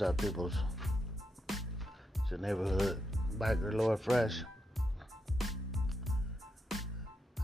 What's up, peoples? It's your neighborhood biker, Lord Fresh.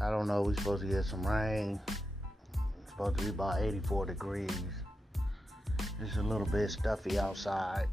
I don't know. We're supposed to get some rain. It's supposed to be about 84 degrees. Just a little bit stuffy outside.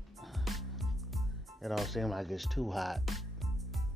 It don't seem like it's too hot,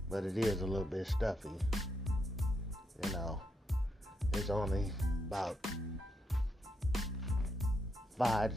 but it is a little bit stuffy. You know, it's only about five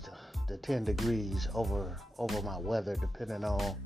to 10 degrees over over my weather, depending on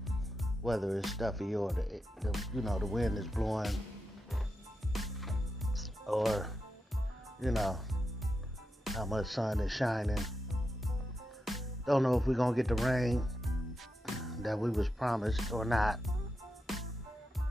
whether it's stuffy or the, the you know the wind is blowing or you know how much sun is shining. Don't know if we're gonna get the rain that we was promised or not.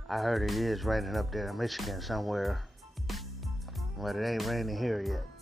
I heard it is raining up there in Michigan somewhere, but it ain't raining here yet.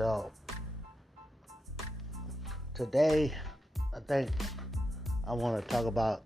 So today, I think I want to talk about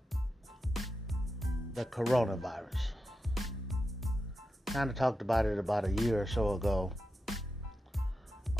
the coronavirus. Kind of talked about it about a year or so ago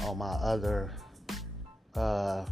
on my other uh,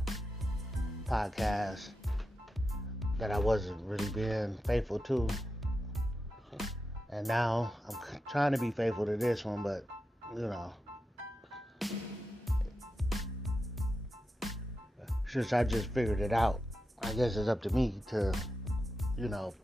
podcast that I wasn't really being faithful to. And now I'm trying to be faithful to this one, but you know, since I just figured it out, I guess it's up to me to, you know,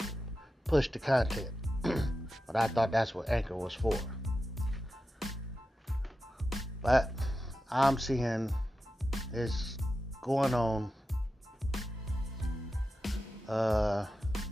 push the content. but I thought that's what Anchor was for. But I'm seeing it's going on uh,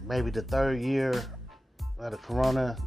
maybe the third year of the corona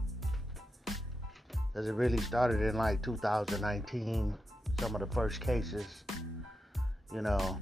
because it really started in like 2019 some of the first cases you know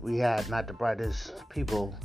we had not the brightest people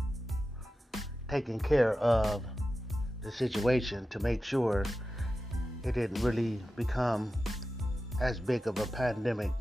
taking care of the situation to make sure it didn't really become as big of a pandemic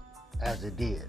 as it did.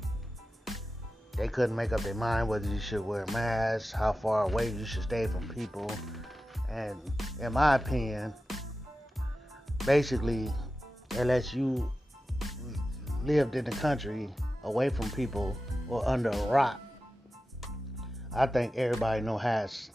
They couldn't make up their mind whether you should wear masks, how far away you should stay from people. And in my opinion, basically, unless you lived in the country away from people or under a rock, I think everybody know has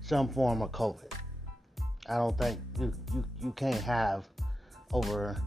some form of COVID. I don't think you, you, you can't have over,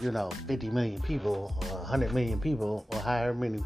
you know, 50 million people or 100 million people or however many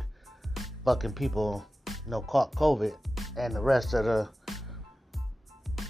fucking people, you know, caught COVID and the rest of the,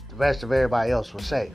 the rest of everybody else was safe.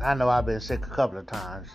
I know I've been sick a couple of times,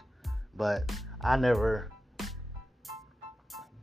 but I never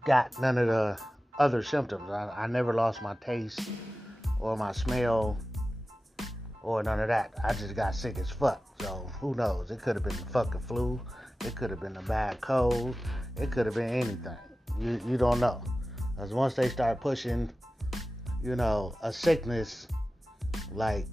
got none of the other symptoms. I, I never lost my taste or my smell or none of that. I just got sick as fuck. So who knows? It could have been the fucking flu. It could have been a bad cold. It could have been anything. You you don't know. Because once they start pushing, you know, a sickness like,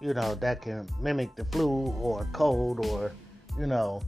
you know, that can mimic the flu or cold or, you know,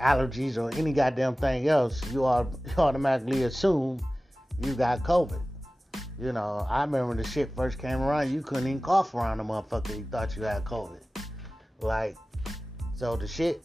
allergies or any goddamn thing else, you, are, you automatically assume you got COVID. You know, I remember the shit first came around, you couldn't even cough around a motherfucker. You thought you had COVID. Like, so the shit,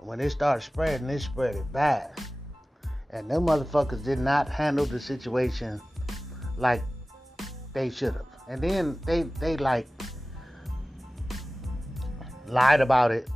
when it started spreading, it spread it bad. And them motherfuckers did not handle the situation like they should have. And then they, they like lied about it,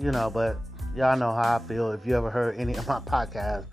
you know, but y'all know how I feel if you ever heard any of my podcasts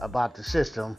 about the system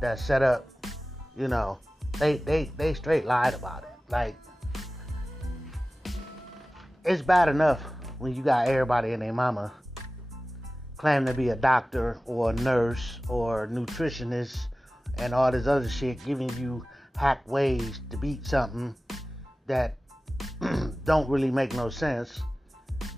that's set up, you know, they they they straight lied about it. Like it's bad enough when you got everybody and their mama claiming to be a doctor or a nurse or a nutritionist and all this other shit giving you hack ways to beat something that don't really make no sense.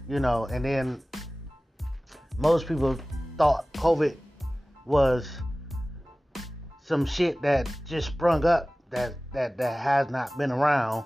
You know, and then most people thought COVID was some shit that just sprung up that that that has not been around.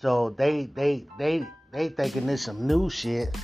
So they they they they thinking this some new shit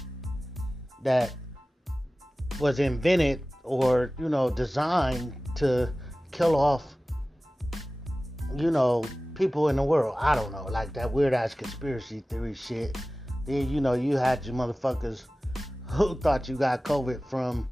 that was invented or you know designed to kill off you know people in the world. I don't know, like that weird ass conspiracy theory shit. Then you know you had your motherfuckers who thought you got COVID from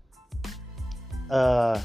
uh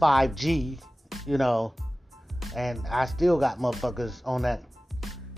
5G, you know, And I still got motherfuckers on that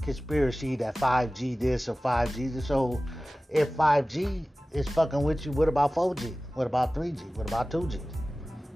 conspiracy that 5G this or 5G this. So if 5G is fucking with you, what about 4G? What about 3G? What about 2G?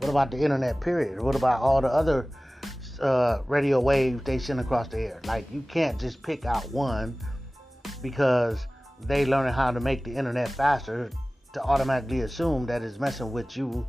What about the internet period? What about all the other uh, radio waves they send across the air? Like you can't just pick out one because they learning how to make the internet faster to automatically assume that it's messing with you,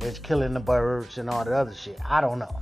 it's killing the birds and all the other shit. I don't know.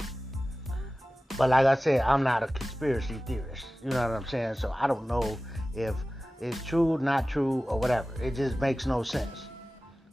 But like I said, I'm not a conspiracy theorist. You know what I'm saying? So I don't know if it's true, not true, or whatever. It just makes no sense.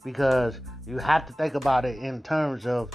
Because you have to think about it in terms of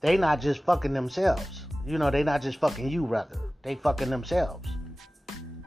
they not just fucking themselves. You know, they not just fucking you rather. They fucking themselves.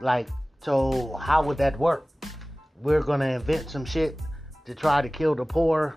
Like, so how would that work? We're gonna invent some shit to try to kill the poor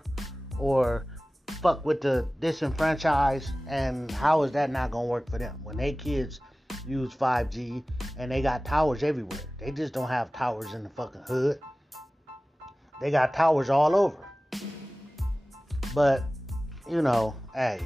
or fuck with the disenfranchised and how is that not gonna work for them when they kids use 5G and they got towers everywhere. They just don't have towers in the fucking hood. They got towers all over. But, you know, hey,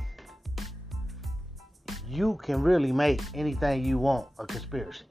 you can really make anything you want a conspiracy.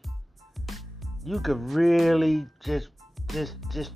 You could really just just just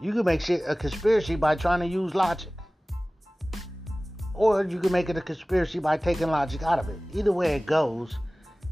you can make shit a conspiracy by trying to use logic. Or you can make it a conspiracy by taking logic out of it. Either way it goes,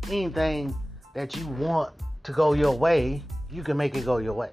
anything that you want to go your way, you can make it go your way.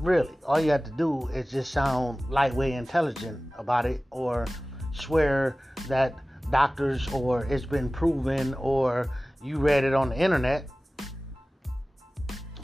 Really, all you have to do is just sound lightweight intelligent about it or swear that doctors or it's been proven or you read it on the internet.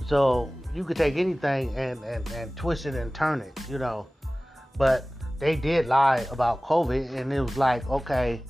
So you could take anything and, and, and twist it and turn it, you know. But they did lie about COVID and it was like, okay,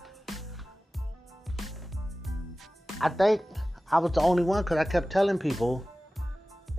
I think I was the only one because I kept telling people,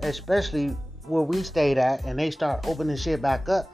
especially where we stayed at, and they start opening shit back up.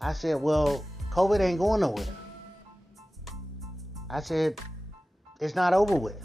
I said, well, COVID ain't going nowhere. I said, it's not over with.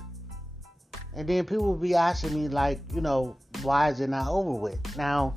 And then people will be asking me, like, you know, why is it not over with? Now,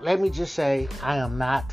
let me just say, I am not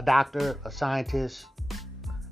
a doctor, a scientist.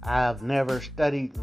I've never studied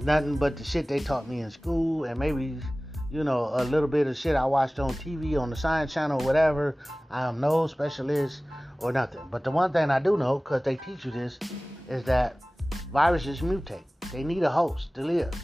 nothing but the shit they taught me in school and maybe you know a little bit of shit I watched on TV on the Science Channel, whatever. I am no specialist or nothing. But the one thing I do know, because they teach you this, is that viruses mutate. They need a host to live.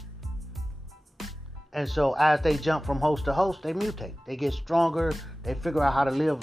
And so as they jump from host to host, they mutate. They get stronger. They figure out how to live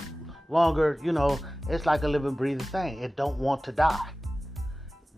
longer. You know, it's like a living, breathing thing. It don't want to die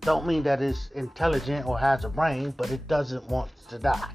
don't mean that it's intelligent or has a brain, but it doesn't want to die.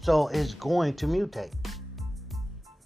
So it's going to mutate.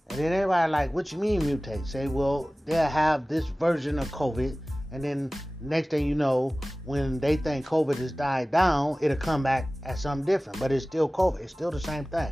And then everybody like, what you mean mutate? Say, well, they'll have this version of COVID, and then next thing you know, when they think COVID has died down, it'll come back as something different. But it's still COVID. It's still the same thing.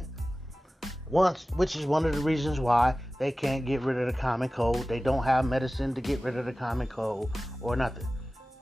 Once, which is one of the reasons why they can't get rid of the common cold. They don't have medicine to get rid of the common cold or nothing.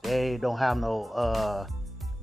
They don't have no uh,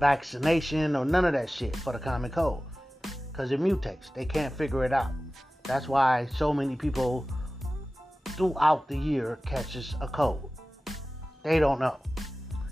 vaccination or none of that shit for the common cold because it mutates. They can't figure it out. That's why so many people throughout the year catches a cold. They don't know.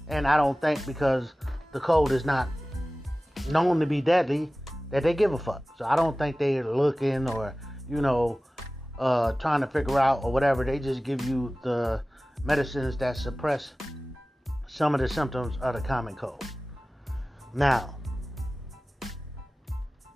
And I don't think because the cold is not known to be deadly that they give a fuck. So I don't think they're looking or, you know, uh, trying to figure out or whatever. They just give you the medicines that suppress some of the symptoms of the common cold. Now,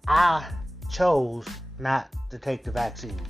I chose not to take the vaccine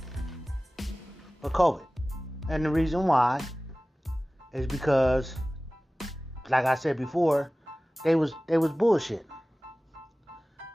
for COVID. And the reason why is because like I said before, they was they was bullshitting.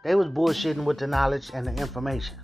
They was bullshitting with the knowledge and the information.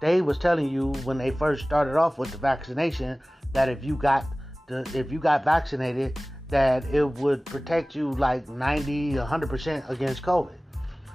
They was telling you when they first started off with the vaccination that if you got the if you got vaccinated that it would protect you like 90, 100% against COVID.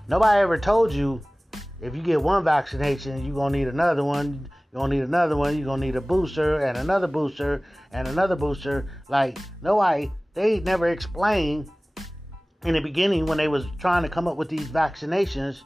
Nobody ever told you if you get one vaccination, you're going to need another one. You're going to need another one. You're going to need a booster and another booster and another booster. Like, nobody, they never explained in the beginning when they was trying to come up with these vaccinations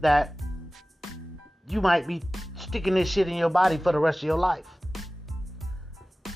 that you might be sticking this shit in your body for the rest of your life.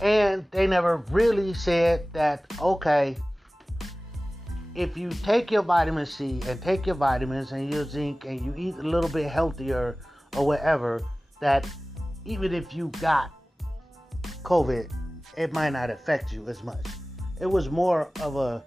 And they never really said that, okay, if you take your vitamin C and take your vitamins and your zinc and you eat a little bit healthier or whatever, that even if you got COVID, it might not affect you as much. It was more of a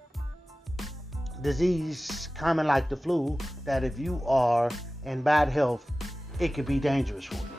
disease common like the flu that if you are in bad health, it could be dangerous for you.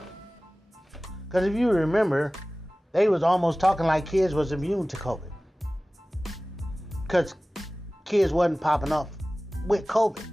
Because if you remember, they was almost talking like kids was immune to COVID. Because kids wasn't popping up with COVID.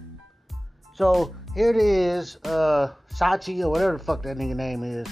So here it is, uh, Sachi or whatever the fuck that nigga name is.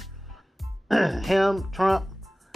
Him, Trump,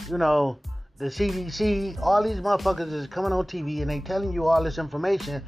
you know, the CDC, all these motherfuckers is coming on TV and they telling you all this information,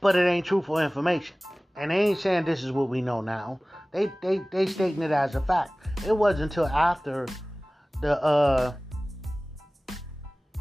but it ain't truthful information. And they ain't saying this is what we know now. They they they stating it as a fact. It wasn't until after the uh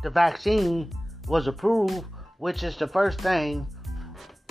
the vaccine was approved, which is the first thing,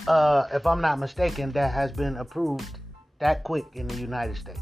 uh, if I'm not mistaken, that has been approved that quick in the United States.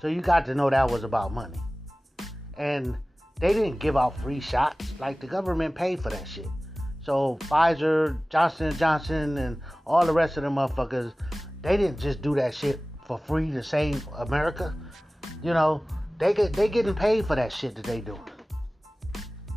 So you got to know that was about money. And they didn't give out free shots. Like the government paid for that shit. So Pfizer, Johnson Johnson, and all the rest of the motherfuckers, they didn't just do that shit for free to save America. You know, they get they getting paid for that shit that they doing.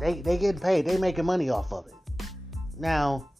They they getting paid. They making money off of it. Now,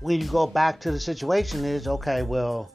when you go back to the situation, is okay. Well,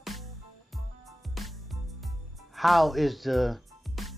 how is the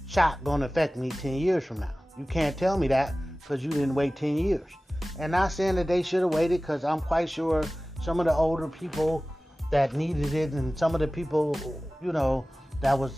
shot going to affect me ten years from now? You can't tell me that because you didn't wait 10 years. And not saying that they should have waited because I'm quite sure some of the older people that needed it and some of the people, you know, that was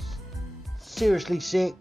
seriously sick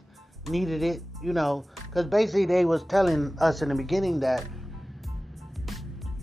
needed it, you know, because basically they was telling us in the beginning that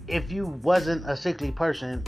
if you wasn't a sickly person,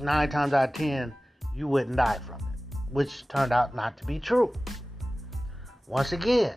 nine times out of ten, you wouldn't die from it, which turned out not to be true. Once again,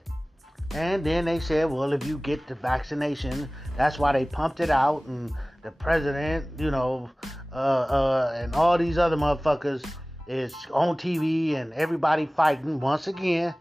and then they said, well, if you get the vaccination, that's why they pumped it out. And the president, you know, uh, uh, and all these other motherfuckers is on TV and everybody fighting once again.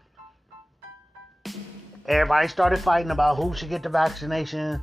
Everybody started fighting about who should get the vaccination.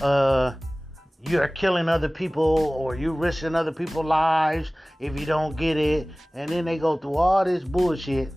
Uh, you're killing other people or you're risking other people's lives if you don't get it. And then they go through all this bullshit,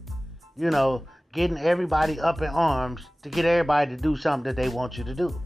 you know getting everybody up in arms to get everybody to do something that they want you to do.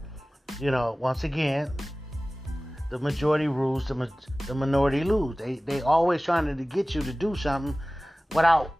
You know, once again, the majority rules, the, ma- the minority lose. They they always trying to get you to do something without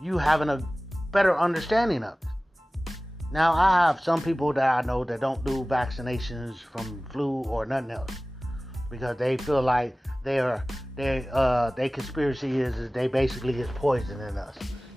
you having a better understanding of it. Now I have some people that I know that don't do vaccinations from flu or nothing else because they feel like their their uh their conspiracy is, is they basically is poisoning us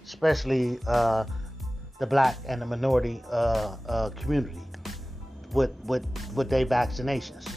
especially uh, the black and the minority uh, uh, community with with with their vaccinations.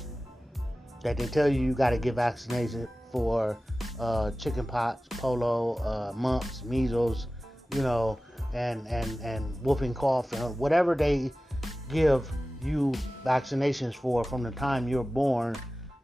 That they tell you you got to get vaccinated for uh, chickenpox, polio, uh, mumps, measles, you know, and and and whooping cough and whatever they give you vaccinations for from the time you're born,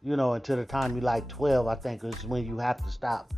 you know, until the time you're like 12, I think is when you have to stop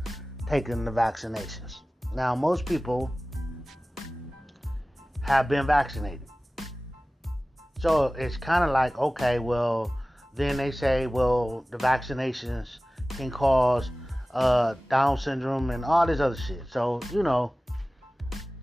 taking the vaccinations. Now, most people have been vaccinated. So it's kind of like, okay, well, then they say, well, the vaccinations can cause uh, Down syndrome and all this other shit. So, you know,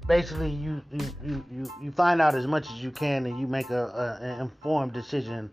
basically you, you, you, you find out as much as you can and you make a, a, an informed decision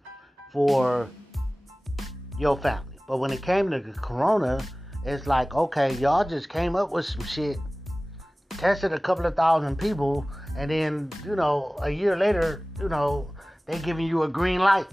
for your family. But when it came to Corona, it's like, okay, y'all just came up with some shit tested a couple of thousand people, and then you know a year later, you know they giving you a green light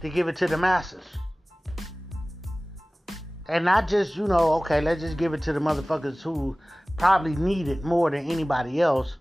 to give it to the masses, and not just you know okay let's just give it to the motherfuckers who probably need it more than anybody else,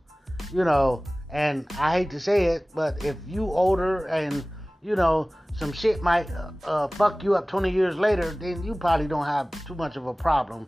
you know. And I hate to say it, but if you older and you know some shit might uh, uh, fuck you up 20 years later, then you probably don't have too much of a problem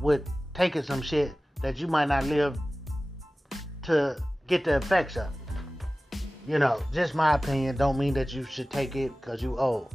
with taking some shit that you might not live to get the effects of. You know, just my opinion. Don't mean that you should take it because you old.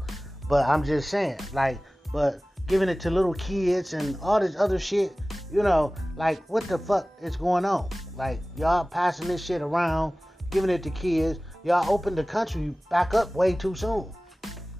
But I'm just saying, like, but giving it to little kids and all this other shit, you know, like what the fuck is going on? Like y'all passing this shit around, giving it to kids. y'all opened the country back up way too soon.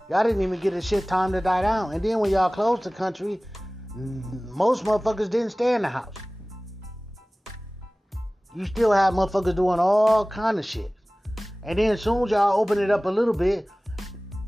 Y'all didn't even get a shit time to die down. And then when y'all closed the country, most motherfuckers didn't stay in the house. You still have motherfuckers doing all kind of shit. And then as soon as y'all open it up a little bit,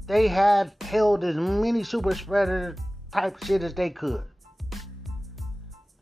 they had held as many super spreader type shit as they could.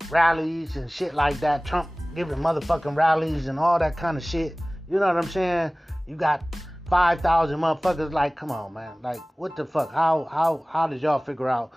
Rallies and shit like that. Trump giving motherfucking rallies and all that kind of shit. You know what I'm saying? You got 5,000 motherfuckers like, come on, man. Like, what the fuck? How how how did y'all figure out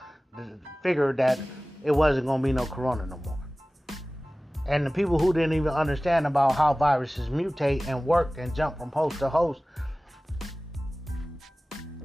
figure that it wasn't gonna be no corona no more? And the people who didn't even understand about how viruses mutate and work and jump from host to host,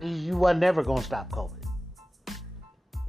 you were never gonna stop COVID.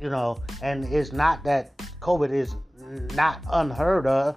You know, and it's not that COVID is not unheard of.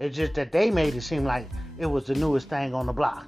It's just that they made it seem like it was the newest thing on the block.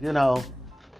You know,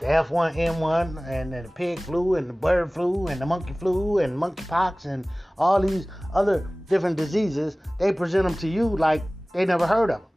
the F1N1 and, and the pig flu and the bird flu and the monkey flu and monkeypox and all these other different diseases, they present them to you like they never heard of them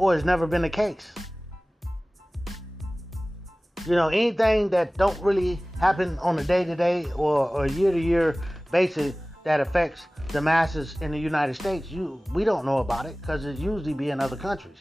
or it's never been the case. You know, anything that don't really happen on a day to day or year to year basis that affects the masses in the United States, you we don't know about it because it usually be in other countries.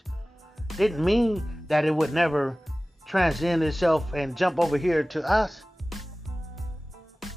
Didn't mean that it would never transcend itself and jump over here to us.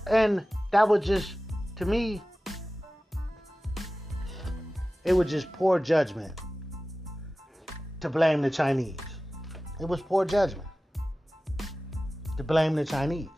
And that was just, to me, it was just poor judgment to blame the Chinese. It was poor judgment to blame the Chinese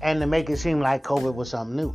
and to make it seem like COVID was something new.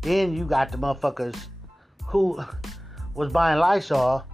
Then you got the motherfuckers who was buying Lysol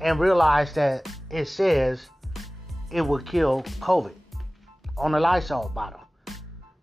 and realized that it says it would kill COVID on the Lysol bottle.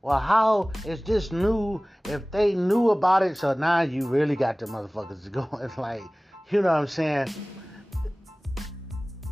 Well, how is this new if they knew about it? So now you really got the motherfuckers going. Like, you know what I'm saying?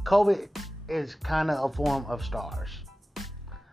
COVID is kind of a form of SARS.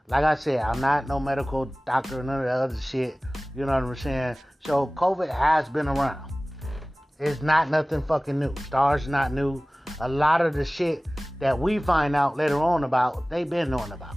Like I said, I'm not no medical doctor none of that other shit. You know what I'm saying? So COVID has been around. It's not nothing fucking new. SARS not new. A lot of the shit that we find out later on about, they've been knowing about.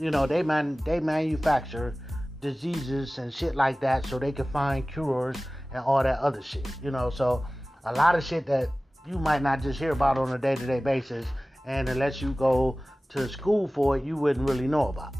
You know, they man they manufacture diseases and shit like that so they can find cures and all that other shit. You know, so a lot of shit that you might not just hear about on a day-to-day basis and unless you go to school for it, you wouldn't really know about.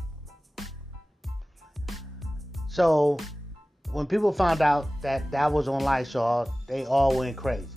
So when people found out that that was on Lysol, they all went crazy.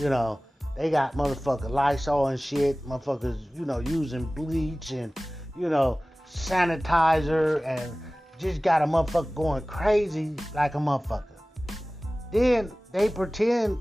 You know, they got motherfucker Lysol and shit, motherfuckers, you know, using bleach and, you know, sanitizer and just got a motherfucker going crazy like a motherfucker. Then they pretend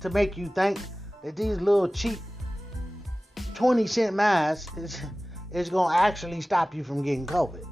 to make you think that these little cheap 20 cent masks is, is to actually stop you from getting COVID.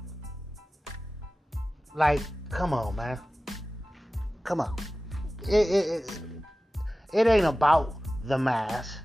Like, come on, man. Come on. It, it, it, it ain't about the mask.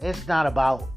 It's not about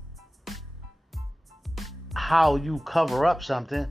how you cover up something.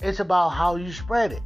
It's about how you spread it.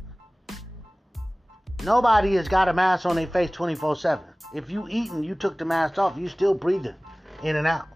Nobody has got a mask on their face 24 7. If you eating, you took the mask off, you still breathing in and out.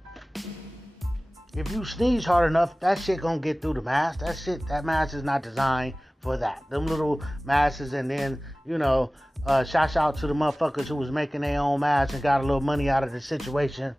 If you sneeze hard enough, that shit gonna get through the mask. That shit, that mask is not designed for that. Them little masks, and then you know, uh, shouts out to the motherfuckers who was making their own masks and got a little money out of the situation.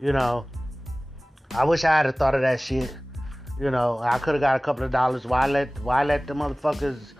You know, I wish I had thought of that shit. You know, I could have got a couple of dollars. Why let Why let the motherfuckers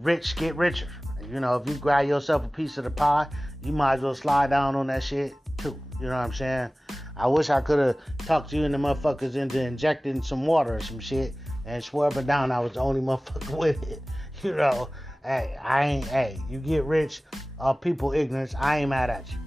rich get richer? You know, if you grab yourself a piece of the pie, you might as well slide down on that shit too. You know what I'm saying? I wish I could have talked you and the motherfuckers into injecting some water or some shit and up down I was the only motherfucker with it. You know, hey, I ain't, hey, you get rich uh, people ignorance, I ain't mad at you.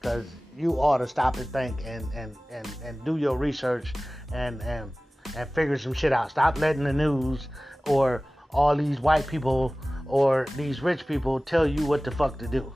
Because you ought to stop and think and, and, and, and do your research and, and, and figure some shit out. Stop letting the news or all these white people or these rich people tell you what the fuck to do.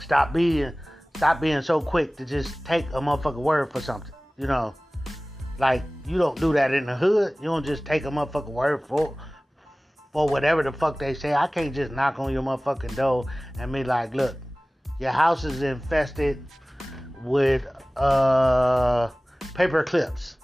Stop being stop being so quick to just take a motherfucker word for something. You know, like you don't do that in the hood. You don't just take a motherfucker word for for whatever the fuck they say. I can't just knock on your motherfucking door and be like, look, your house is infested with uh, paper clips.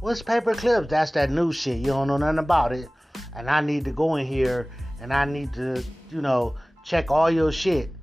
What's paper clips? That's that new shit. You don't know nothing about it. And I need to go in here and I need to, you know, check all your shit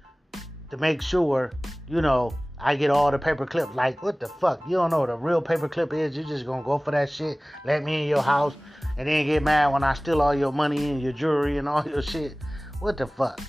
to make sure, you know, I get all the paper clips. Like, what the fuck? You don't know what a real paper clip is. You just gonna go for that shit, let me in your house, and then get mad when I steal all your money and your jewelry and all your shit. What the fuck?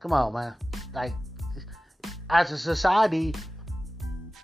Come on, man. Like, as a society,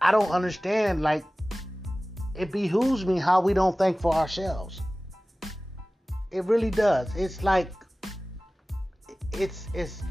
I don't understand. Like, it behooves me how we don't think for ourselves. It really does. It's like, it's it's.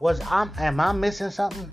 Was I'm am I missing something?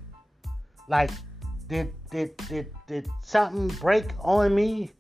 Like, did did did did something break on me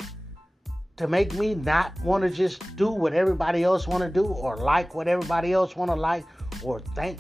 to make me not want to just do what everybody else want to do or like what everybody else want to like or think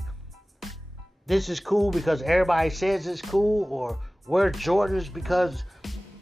this is cool because everybody says it's cool or wear Jordans because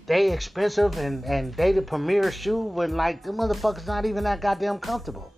they expensive and, and they the premier shoe when like the motherfuckers not even that goddamn comfortable.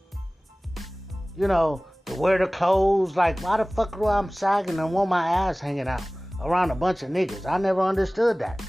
You know, to wear the clothes, like why the fuck do I'm sagging and want my ass hanging out around a bunch of niggas? I never understood that.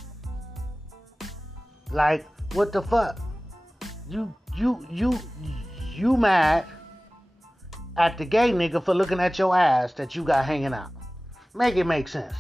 Like, what the fuck? You you you you mad at the gay nigga for looking at your ass that you got hanging out. Make it make sense.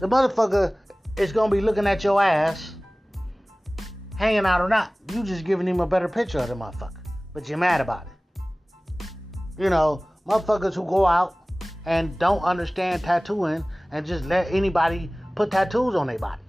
The motherfucker is gonna be looking at your ass, hanging out or not. You just giving him a better picture of the motherfucker, but you're mad about it. You know, motherfuckers who go out and don't understand tattooing and just let anybody put tattoos on their body.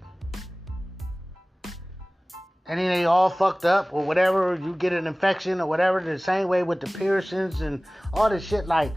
And then they all fucked up or whatever, you get an infection or whatever, the same way with the piercings and all this shit like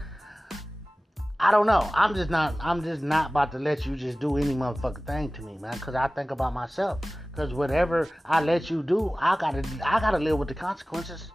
I don't know. I'm just not. I'm just not about to let you just do any motherfucking thing to me, man. Cause I think about myself. Cause whatever I let you do, I gotta. I gotta live with the consequences.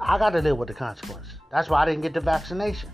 I gotta live with the consequences. That's why I didn't get the vaccination.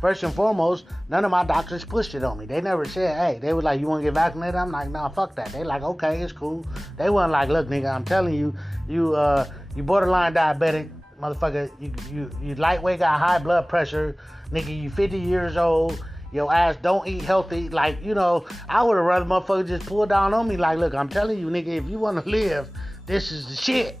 First and foremost, none of my doctors pushed it on me. They never said, "Hey," they were like, "You want to get vaccinated?" I'm like, "Nah, fuck that." They like, "Okay, it's cool." They weren't like, "Look, nigga, I'm telling you, you uh, you borderline diabetic motherfucker, you, you, you lightweight, got high blood pressure, nigga, you 50 years old, your ass don't eat healthy. Like, you know, I would have rather motherfucker just pull down on me. Like, look, I'm telling you, nigga, if you want to live, this is the shit.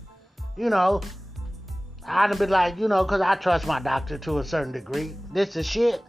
You know, I'd have been like, you know, because I trust my doctor to a certain degree. This is shit.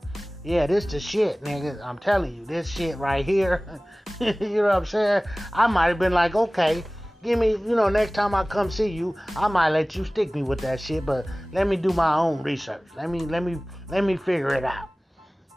Yeah, this the shit, nigga. I'm telling you, this shit right here. you know what I'm saying? I might have been like, okay, give me, you know, next time I come see you, I might let you stick me with that shit, but let me do my own research. Let me let me let me figure it out.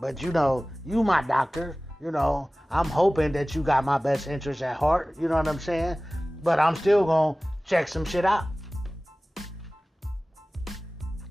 But you know, you my doctor, you know, I'm hoping that you got my best interest at heart, you know what I'm saying? But I'm still gonna check some shit out.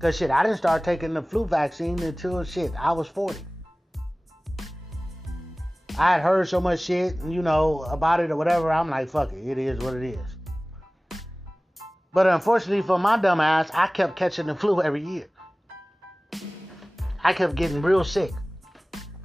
Cause shit, I didn't start taking the flu vaccine until shit, I was 40. I had heard so much shit, you know, about it or whatever. I'm like, fuck it, it is what it is. But unfortunately for my dumb ass, I kept catching the flu every year. I kept getting real sick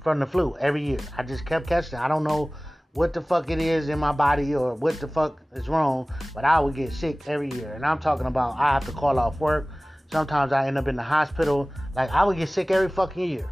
from the flu every year. I just kept catching. I don't know what the fuck it is in my body or what the fuck is wrong, but I would get sick every year. And I'm talking about I have to call off work. Sometimes I end up in the hospital. Like I would get sick every fucking year.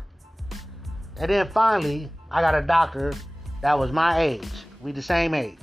And then finally, I got a doctor that was my age. We the same age.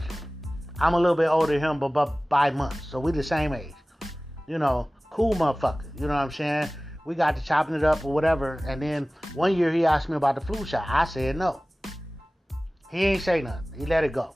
I'm a little bit older than him, but by months. So we the same age. You know, cool motherfucker. You know what I'm saying? We got to chopping it up or whatever. And then one year he asked me about the flu shot. I said no. He ain't say nothing. He let it go.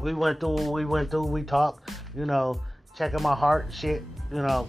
We went through, we went through, we talked, you know, checking my heart and shit, you know.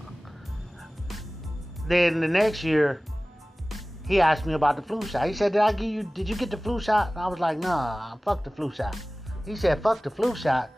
Then the next year, he asked me about the flu shot. He said, "Did I give you? Did you get the flu shot?" And I was like, "Nah, fuck the flu shot." He said, "Fuck the flu shot."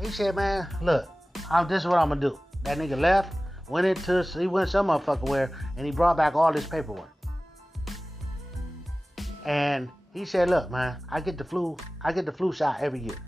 He said, "Man, look, I'm, this is what I'm gonna do." That nigga left, went into he went some motherfucker where, and he brought back all this paperwork. And he said, "Look, man, I get the flu. I get the flu shot every year.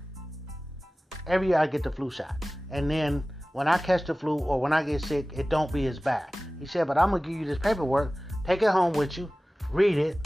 Every year I get the flu shot, and then." When I catch the flu or when I get sick, it don't be as bad. He said, but I'm gonna give you this paperwork Take it home with you, read it,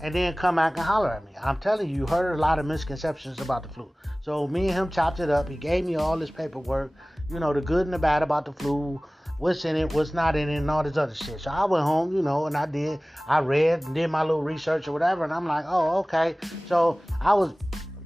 and then come back and holler at me. I'm telling you, you heard a lot of misconceptions about the flu. So me and him chopped it up. He gave me all this paperwork, you know, the good and the bad about the flu, what's in it, what's not in it, and all this other shit. So I went home, you know, and I did, I read and did my little research or whatever, and I'm like, oh, okay. So I was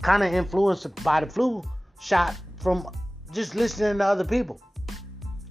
kind of influenced by the flu shot from just listening to other people.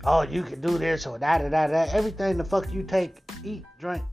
Oh, you can do this or that that, that. Everything the fuck you take, eat, drink,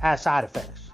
has side effects.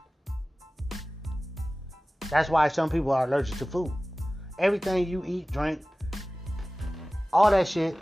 That's why some people are allergic to food. Everything you eat, drink, all that shit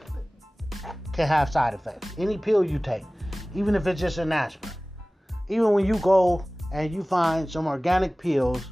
can have side effects. Any pill you take, even if it's just an aspirin, even when you go and you find some organic pills,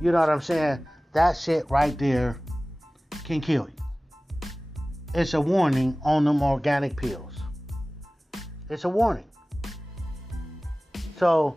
you know what I'm saying? That shit right there can kill you. It's a warning on them organic pills. It's a warning. So,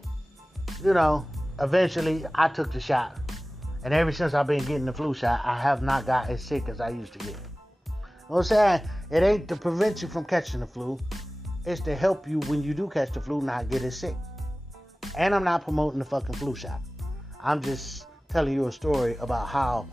you know, eventually I took the shot. And ever since I've been getting the flu shot, I have not got as sick as I used to get. What I'm saying? It ain't to prevent you from catching the flu. It's to help you when you do catch the flu not get as sick. And I'm not promoting the fucking flu shot. I'm just telling you a story about how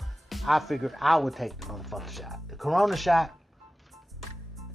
I figured I would take the motherfucking shot. The corona shot,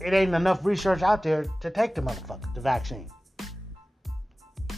it ain't enough research out there to take the motherfucker, the vaccine.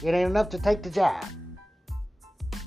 It ain't enough to take the jab.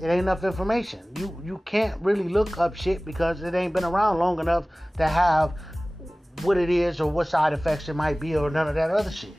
It ain't enough information. You you can't really look up shit because it ain't been around long enough to have what it is or what side effects it might be or none of that other shit.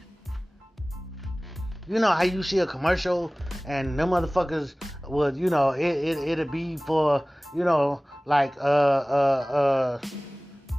You know how you see a commercial and them motherfuckers would, you know, it, it it'd be for, you know, like uh uh uh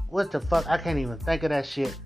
what the fuck? I can't even think of that shit.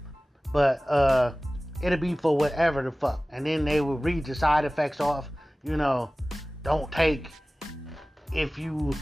But uh it'll be for whatever the fuck. And then they will read the side effects off, you know, don't take if you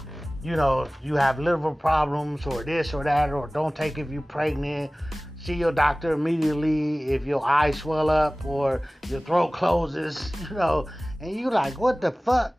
you know, you have liver problems or this or that, or don't take if you're pregnant. See your doctor immediately if your eyes swell up or your throat closes, you know, and you like, what the fuck?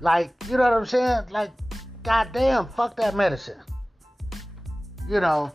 Like, you know what I'm saying? Like, goddamn, fuck that medicine. You know,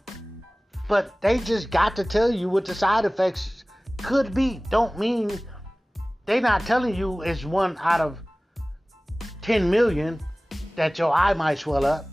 but they just got to tell you what the side effects could be. Don't mean they not telling you it's one out of 10 million that your eye might swell up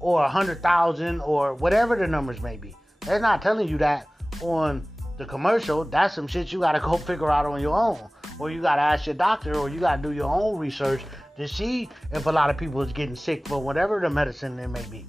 or a hundred thousand or whatever the numbers may be. They're not telling you that on the commercial. That's some shit you gotta go figure out on your own. Or you gotta ask your doctor or you gotta do your own research to see if a lot of people is getting sick for whatever the medicine it may be.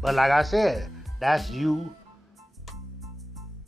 But like I said, that's you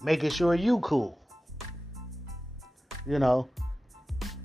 making sure you cool. You know,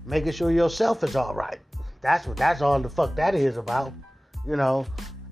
making sure yourself is all right. That's what that's all the fuck that is about, you know.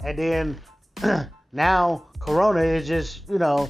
And then now Corona is just, you know,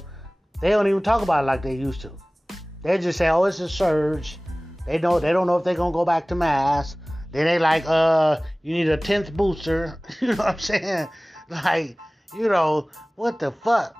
they don't even talk about it like they used to. They just say, "Oh, it's a surge." They know they don't know if they're gonna go back to mass. Then they like, uh, you need a tenth booster. you know what I'm saying? Like, you know, what the fuck?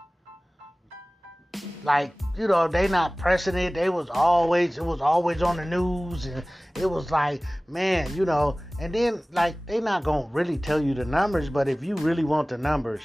like you know they not pressing it they was always it was always on the news and it was like man you know and then like they not gonna really tell you the numbers but if you really want the numbers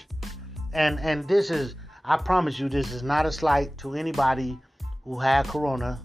and and this is i promise you this is not a slight to anybody who had corona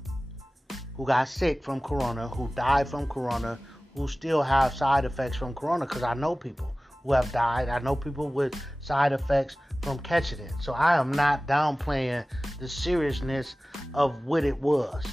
who got sick from corona who died from corona who still have side effects from corona because i know people who have died i know people with side effects from catching it. So I am not downplaying the seriousness of what it was.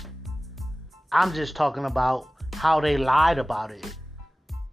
I'm just talking about how they lied about it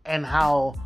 and how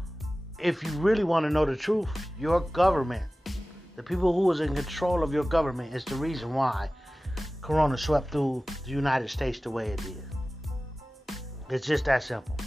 if you really want to know the truth, your government, the people who was in control of your government is the reason why corona swept through the United States the way it did. It's just that simple.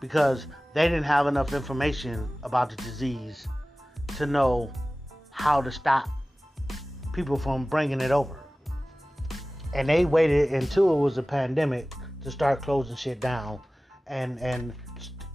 Because they didn't have enough information about the disease to know how to stop people from bringing it over. And they waited until it was a pandemic to start closing shit down and and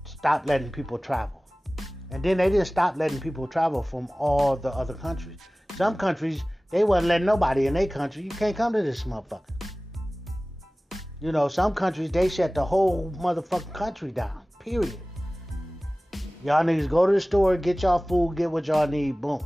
stop letting people travel. And then they didn't stop letting people travel from all the other countries. Some countries they wasn't letting nobody in their country. You can't come to this motherfucker. You know, some countries they shut the whole motherfucking country down. Period. Y'all niggas go to the store, get y'all food, get what y'all need, boom.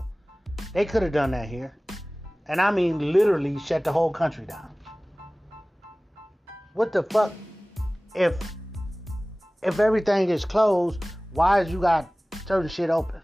They could have done that here. And I mean literally shut the whole country down. What the fuck? If if everything is closed, why is you got certain shit open?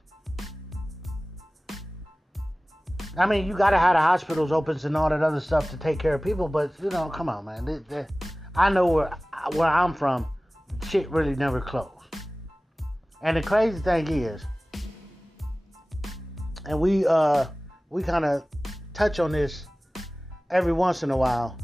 I mean, you gotta have the hospitals open and all that other stuff to take care of people, but you know, come on, man. I know where where I'm from, shit really never closed. And the crazy thing is, and we uh we kind of touch on this every once in a while,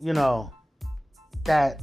you know, that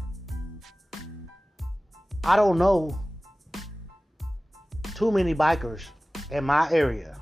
I don't know too many bikers in my area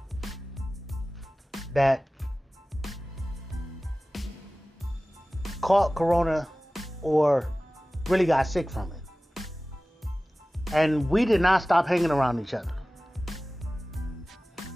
that caught corona or really got sick from it. And we did not stop hanging around each other.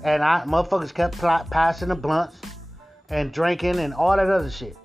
And I motherfuckers kept passing the blunts and drinking and all that other shit.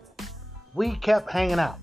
We kept hanging out.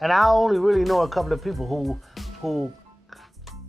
And I only really know a couple of people who who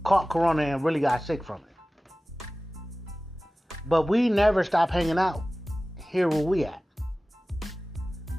caught corona and really got sick from it. But we never stopped hanging out here where we at.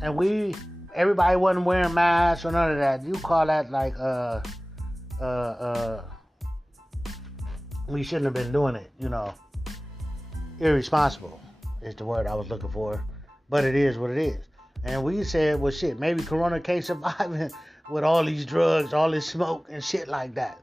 And we everybody wasn't wearing masks or none of that. You call that like uh uh uh we shouldn't have been doing it, you know. Irresponsible is the word I was looking for. But it is what it is. And we said, well shit, maybe Corona can't survive with all these drugs, all this smoke and shit like that.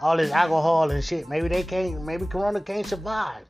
All this alcohol and shit. Maybe they can't maybe Corona can't survive.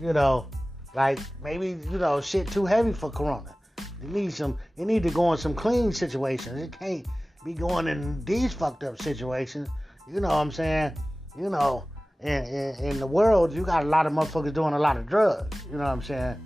You know, like maybe, you know, shit too heavy for Corona. It needs some. It need to go in some clean situations. It can't be going in these fucked up situations. You know what I'm saying? You know, in, in, in the world, you got a lot of motherfuckers doing a lot of drugs. You know what I'm saying?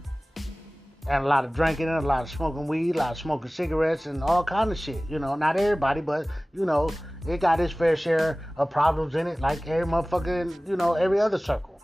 And a lot of drinking, and a lot of smoking weed, a lot of smoking cigarettes, and all kind of shit. You know, not everybody, but you know, it got its fair share of problems in it, like every motherfucking, you know, every other circle.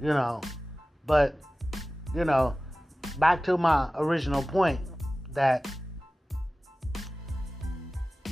You know, but you know, back to my original point that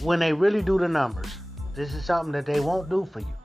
when they really do the numbers, this is something that they won't do for you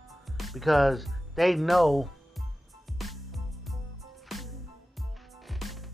because they know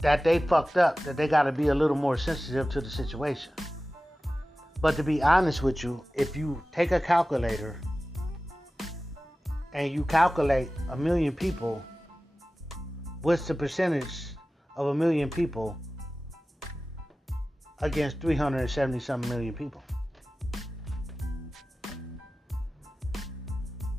that they fucked up, that they got to be a little more sensitive to the situation. But to be honest with you, if you take a calculator and you calculate a million people, what's the percentage of a million people against 370 some million people.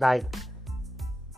Like,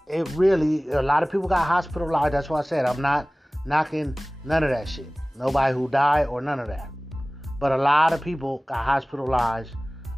it really, a lot of people got hospitalized. That's why I said I'm not knocking none of that shit. Nobody who died or none of that. But a lot of people got hospitalized.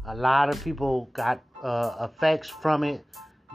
A lot of people got uh, effects from it,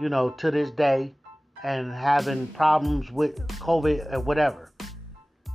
you know, to this day and having problems with COVID or whatever.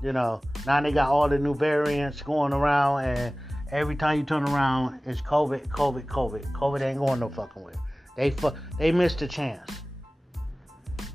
You know, now they got all the new variants going around, and every time you turn around, it's COVID, COVID, COVID. COVID ain't going no fucking way. They fu- they missed a chance.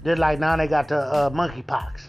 They're like now they got the uh, monkeypox.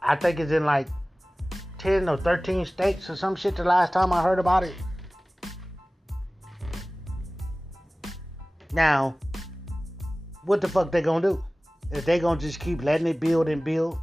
I think it's in like 10 or 13 states or some shit the last time I heard about it. Now, what the fuck they gonna do? If they gonna just keep letting it build and build?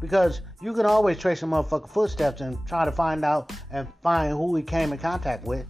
Because you can always trace a motherfucker footsteps and try to find out and find who he came in contact with.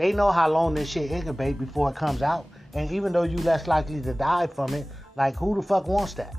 They know how long this shit incubate before it comes out. And even though you less likely to die from it, like who the fuck wants that?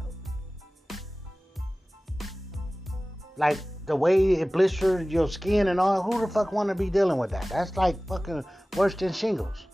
Like the way it blisters your skin and all, who the fuck wanna be dealing with that? That's like fucking worse than shingles.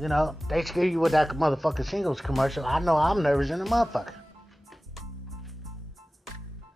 You know, they scare you with that motherfucking shingles commercial. I know I'm nervous in the motherfucker.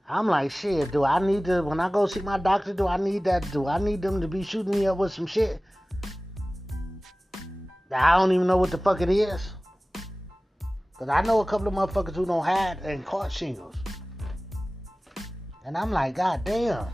I'm like, shit, do I need to, when I go see my doctor, do I need that? Do I need them to be shooting me up with some shit? I don't even know what the fuck it is. Because I know a couple of motherfuckers who don't have and caught shingles. And I'm like, God damn.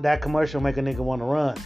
That commercial make a nigga want to run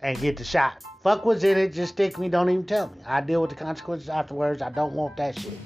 and get the shot. Fuck what's in it, just stick me, don't even tell me. I deal with the consequences afterwards. I don't want that shit.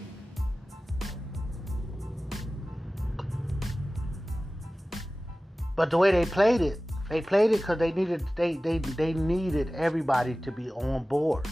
But the way they played it, they played it because they needed they, they they needed everybody to be on board.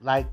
Like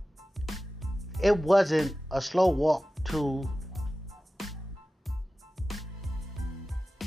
it wasn't a slow walk to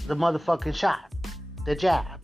the motherfucking shot, the jab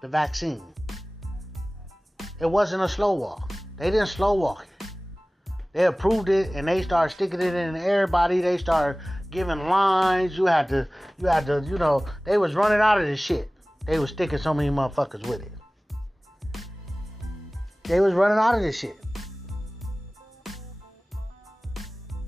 the vaccine. It wasn't a slow walk. They didn't slow walk it. They approved it and they started sticking it in everybody. They started giving lines. You had to, you had to, you know, they was running out of this shit. They was sticking so many motherfuckers with it. They was running out of this shit.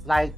Like,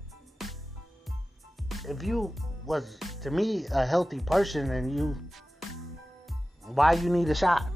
if you was to me a healthy person and you, why you need a shot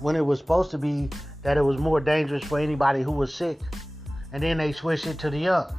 when it was supposed to be that it was more dangerous for anybody who was sick, and then they switched it to the young.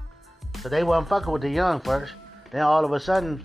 So they wasn't fucking with the young first. Then all of a sudden,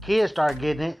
kids start getting it.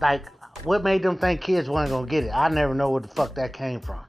Like, what made them think kids weren't gonna get it? I never know where the fuck that came from.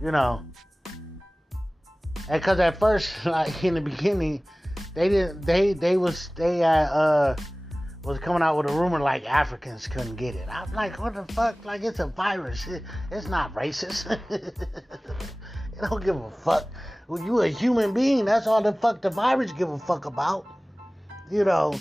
You know. And cause at first, like in the beginning, they didn't. They they was they uh, uh was coming out with a rumor like Africans couldn't get it. I'm like, what the fuck? Like it's a virus. It, it's not racist. you don't give a fuck. Well, you a human being. That's all the fuck the virus give a fuck about you know,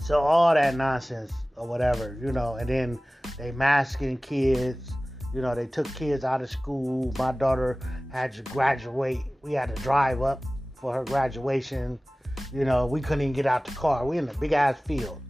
so all that nonsense or whatever, you know, and then they masking kids, you know, they took kids out of school. My daughter had to graduate. We had to drive up for her graduation. You know, we couldn't even get out the car. We in a big ass field.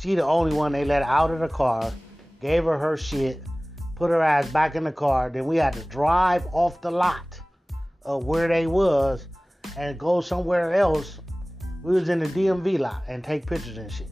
She the only one they let out of the car, gave her her shit, put her ass back in the car. Then we had to drive off the lot of where they was and go somewhere else, we was in the DMV lot and take pictures and shit.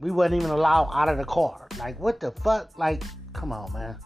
We wasn't even allowed out of the car. Like, what the fuck? Like, come on, man.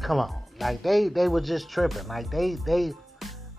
Come on. Like they they were just tripping. Like they they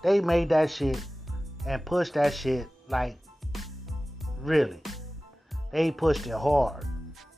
they made that shit and pushed that shit like really. They pushed it hard.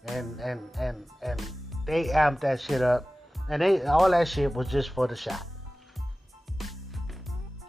And and and and they amped that shit up. And they all that shit was just for the shot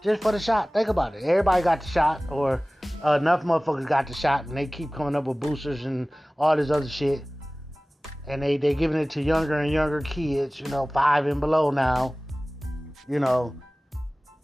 just for the shot. Think about it. Everybody got the shot, or uh, enough motherfuckers got the shot, and they keep coming up with boosters and all this other shit. And they they giving it to younger and younger kids, you know, five and below now. You know,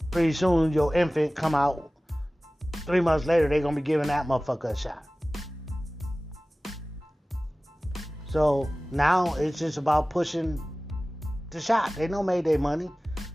pretty soon your infant come out. Three months later, they gonna be giving that motherfucker a shot. So now it's just about pushing the shot. They know made their money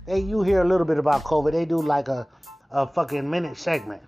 they you hear a little bit about COVID. They do like a, a fucking minute segment.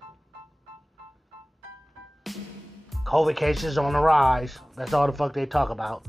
COVID cases on the rise. That's all the fuck they talk about.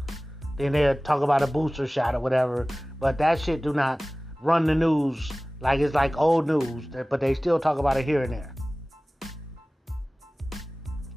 Then they talk about a booster shot or whatever. But that shit do not run the news like it's like old news. But they still talk about it here and there.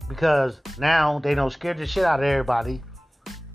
Because now they don't scare the shit out of everybody.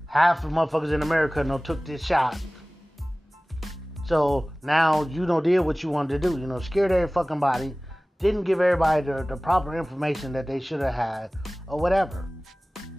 Half the motherfuckers in America know took this shot so now you know did what you wanted to do. You know, scared every fucking body. Didn't give everybody the, the proper information that they should have had or whatever.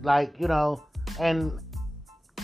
Like, you know, and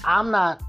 I'm not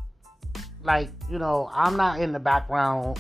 like, you know, I'm not in the background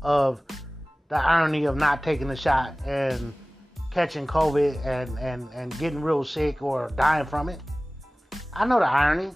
of the irony of not taking the shot and catching COVID and, and, and getting real sick or dying from it. I know the irony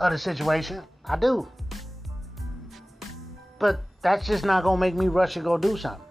of the situation. I do. But that's just not gonna make me rush and go do something.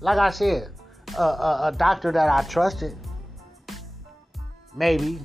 Like I said, a, a, a doctor that I trusted, maybe.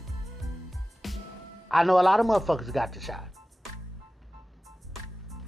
I know a lot of motherfuckers got the shot.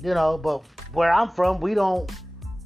You know, but where I'm from, we don't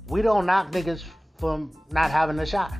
we don't knock niggas from not having the shot.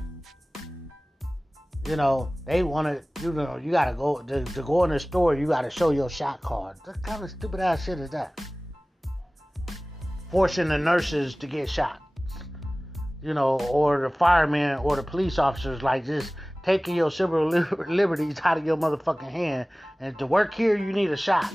You know, they want to, you know, you gotta go to, to go in the store. You gotta show your shot card. What kind of stupid ass shit is that? Forcing the nurses to get shot. You know, or the firemen or the police officers, like just taking your civil liberties out of your motherfucking hand. And to work here, you need a shot.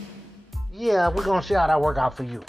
Yeah, we're gonna see how that work out for you.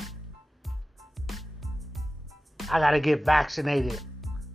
I gotta get vaccinated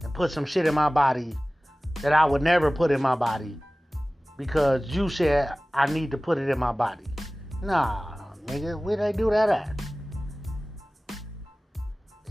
and put some shit in my body that I would never put in my body because you said I need to put it in my body. Nah, nigga, where they do that at?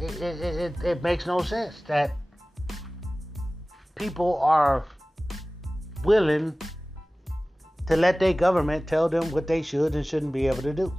It, it, it, it makes no sense that people are willing to let their government tell them what they should and shouldn't be able to do.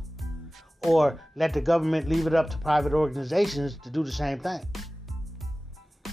Or let the government leave it up to private organizations to do the same thing.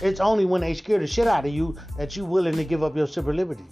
It's only when they scare the shit out of you that you're willing to give up your civil liberties.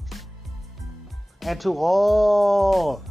And to all,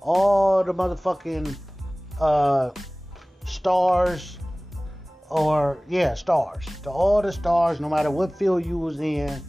all the motherfucking uh, stars or yeah, stars. To all the stars, no matter what field you was in,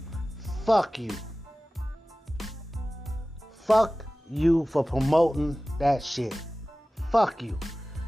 fuck you. Fuck you for promoting that shit. Fuck you.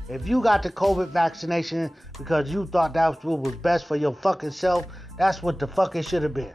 If you got the COVID vaccination because you thought that's what was best for your fucking self, that's what the fuck it should have been.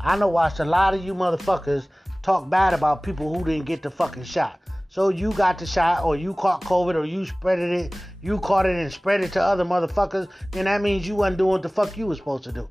I know watched a lot of you motherfuckers talk bad about people who didn't get the fucking shot. So you got the shot, or you caught COVID, or you spread it, you caught it and spread it to other motherfuckers, then that means you wasn't doing what the fuck you was supposed to do.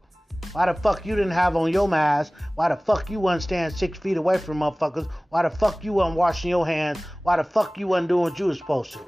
Why the fuck you didn't have on your mask? Why the fuck you wasn't standing six feet away from motherfuckers? Why the fuck you wasn't washing your hands? Why the fuck you wasn't doing what you was supposed to?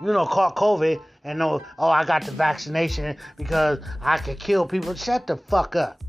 You know, caught COVID and know, oh, I got the vaccination because I could kill people. Shut the fuck up.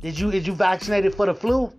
Did you, did you vaccinated for the flu?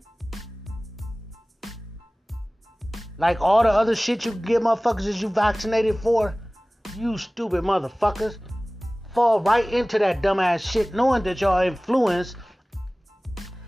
Like all the other shit you get motherfuckers is you vaccinated for? You stupid motherfuckers. Fall right into that dumbass shit knowing that y'all influence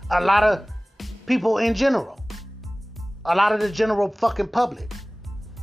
a lot of people in general. A lot of the general fucking public.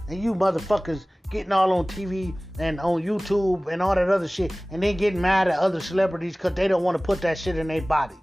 And you motherfuckers getting all on TV and on YouTube and all that other shit and then getting mad at other celebrities because they don't want to put that shit in their body.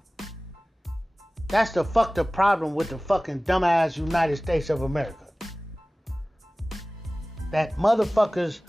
That's the fucked up problem with the fucking dumbass United States of America that motherfuckers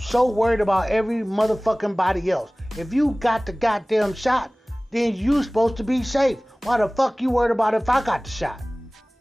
so worried about every motherfucking body else. If you got the goddamn shot, then you supposed to be safe. Why the fuck you worried about if I got the shot?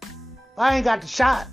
If I ain't got the shot,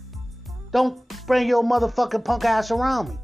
don't bring your motherfucking punk ass around me.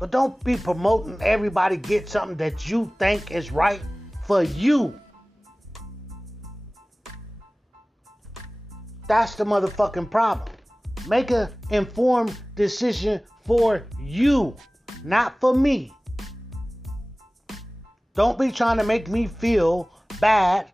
But don't be promoting everybody get something that you think is right for you. That's the motherfucking problem. Make an informed decision for you, not for me. Don't be trying to make me feel bad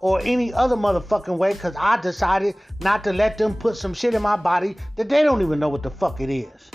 or any other motherfucking way because I decided not to let them put some shit in my body that they don't even know what the fuck it is.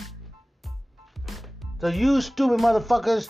So you stupid motherfuckers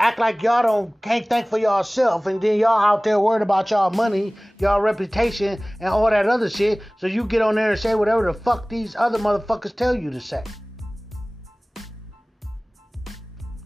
act like y'all don't can't think for yourself and then y'all out there worried about y'all money, y'all reputation, and all that other shit. So you get on there and say whatever the fuck these other motherfuckers tell you to say.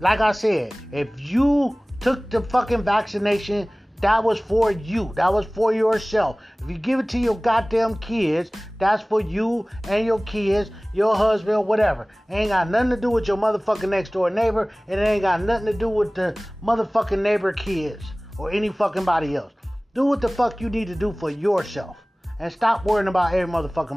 Like I said, if you took the fucking vaccination that was for you. That was for yourself. If you give it to your goddamn kids, that's for you and your kids, your husband, whatever. It ain't got nothing to do with your motherfucking next door neighbor, and it ain't got nothing to do with the motherfucking neighbor kids or any fucking body else. Do what the fuck you need to do for yourself. And stop worrying about every motherfucking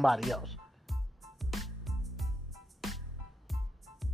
body else.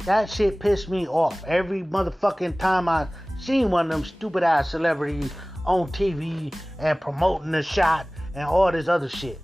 That shit pissed me off every motherfucking time I seen one of them stupid ass celebrities on TV and promoting the shot and all this other shit.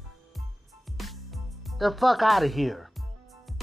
The fuck out of here.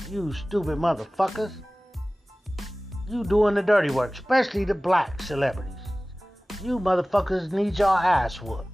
You stupid motherfuckers. You doing the dirty work, especially the black celebrities. You motherfuckers need your ass whooped.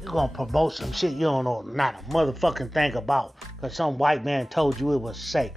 You're gonna promote some shit you don't know not a motherfucking thing about because some white man told you it was safe.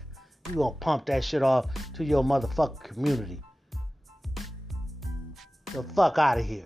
You're gonna pump that shit off to your motherfucking community the fuck out of here.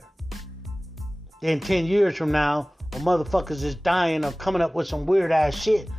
Then 10 years from now, when motherfuckers is dying or coming up with some weird ass shit,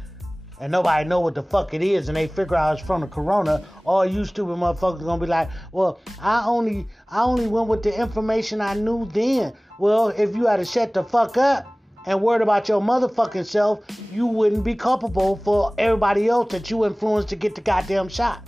and nobody know what the fuck it is, and they figure out it's from the corona, all you stupid motherfuckers gonna be like, well, I only I only went with the information I knew then. Well, if you had to shut the fuck up and worried about your motherfucking self, you wouldn't be culpable for everybody else that you influenced to get the goddamn shot.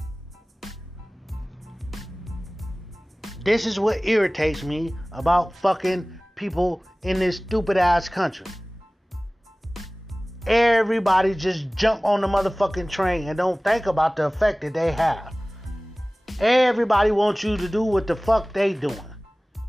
This is what irritates me about fucking people in this stupid ass country. Everybody just jump on the motherfucking train and don't think about the effect that they have. Everybody wants you to do what the fuck they doing.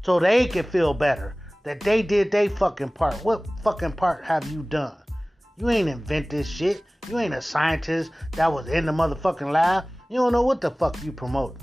So they can feel better that they did their fucking part. What fucking part have you done? You ain't invent this shit. You ain't a scientist that was in the motherfucking lab. You don't know what the fuck you promoting.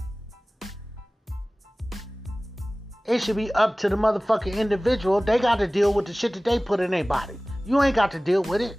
It should be up to the motherfucking individual. They got to deal with the shit that they put in their body. You ain't got to deal with it.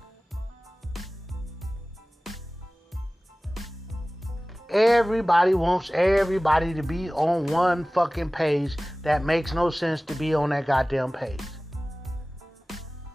Everybody wants everybody to be on one fucking page that makes no sense to be on that goddamn page.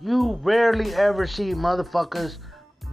You rarely ever see motherfuckers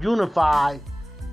unified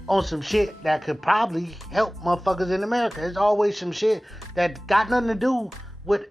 on some shit that could probably help motherfuckers in America. There's always some shit that got nothing to do with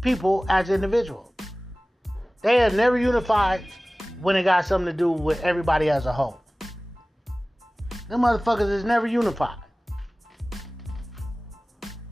people as individuals. They are never unified when it got something to do with everybody as a whole. Them motherfuckers is never unified.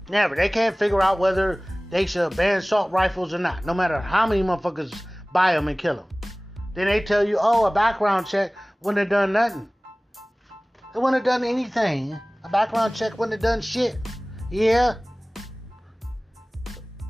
Never. They can't figure out whether they should ban assault rifles or not, no matter how many motherfuckers buy them and kill them. Then they tell you, oh, a background check wouldn't have done nothing. It wouldn't have done anything. A background check wouldn't have done shit. Yeah.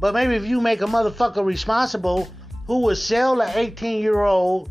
But maybe if you make a motherfucker responsible who would sell an 18 year old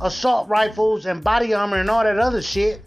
assault rifles and body armor and all that other shit,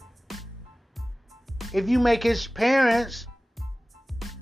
if you make his parents,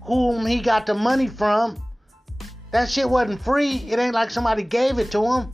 whom he got the money from, that shit wasn't free. It ain't like somebody gave it to him.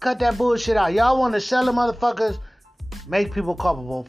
Cut that bullshit out. Y'all want to sell the motherfuckers, make people culpable.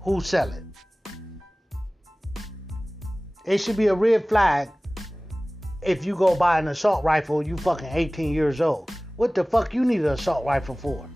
Who sell it? It should be a red flag if you go buy an assault rifle, you fucking 18 years old. What the fuck you need an assault rifle for?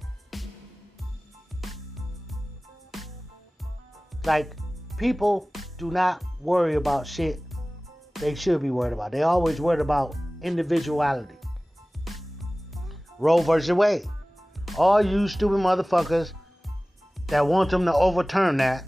Like, people do not worry about shit they should be worried about. They always worried about individuality. Roe versus Wade. All you stupid motherfuckers that want them to overturn that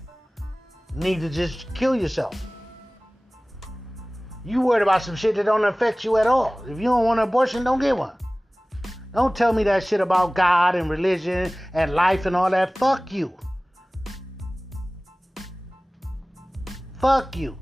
need to just kill yourself. You worried about some shit that don't affect you at all. If you don't want an abortion, don't get one. Don't tell me that shit about God and religion and life and all that. Fuck you. Fuck you.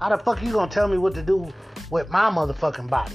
How the fuck you gonna tell me what to do with my motherfucking body?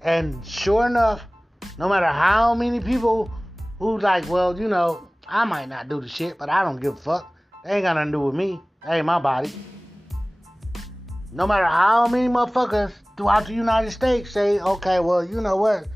And sure enough, no matter how many people who's like, well, you know, I might not do the shit, but I don't give a fuck. They ain't got nothing to do with me. That ain't my body. No matter how many motherfuckers throughout the United States say, okay, well, you know what?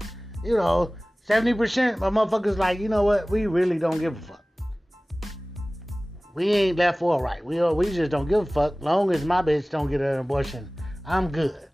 You know, 70% of motherfuckers like, you know what? We really don't give a fuck. We ain't left or right. We we just don't give a fuck. Long as my bitch don't get an abortion, I'm good.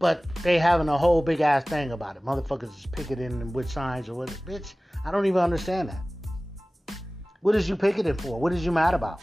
But they having a whole big ass thing about it. Motherfuckers is picketing with signs or what. Bitch, I don't even understand that. What is you picketing for? What is you mad about?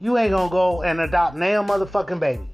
You ain't gonna go and adopt nail motherfucking baby.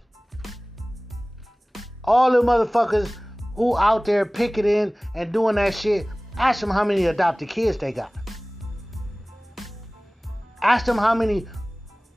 All the motherfuckers who out there picketing and doing that shit Ask them how many adopted kids they got. Ask them how many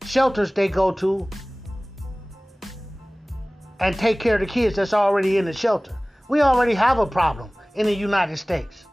shelters they go to and take care of the kids that's already in the shelter. We already have a problem in the United States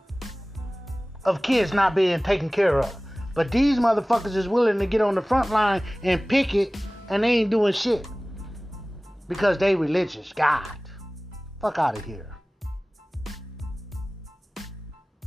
of kids not being taken care of. But these motherfuckers is willing to get on the front line and pick it and they ain't doing shit. Because they religious. God. Fuck out of here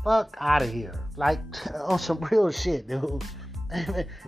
fuck out of here. Like, on some real shit, dude.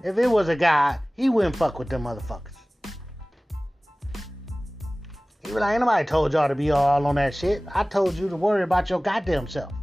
if it was a guy, he wouldn't fuck with them motherfuckers. He was like, ain't nobody told y'all to be all on that shit. I told you to worry about your goddamn self.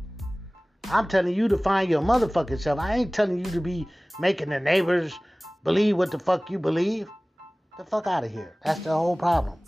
I'm telling you to find your motherfucking self. I ain't telling you to be making the neighbors believe what the fuck you believe. The fuck out of here. That's the whole problem.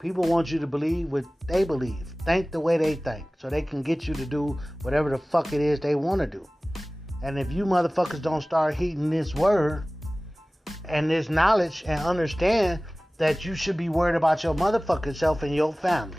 People want you to believe what they believe think the way they think so they can get you to do whatever the fuck it is they want to do. And if you motherfuckers don't start heeding this word and this knowledge and understand that you should be worried about your motherfucking self and your family.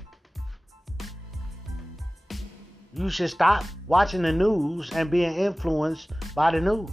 You should stop watching the news and being influenced by the news.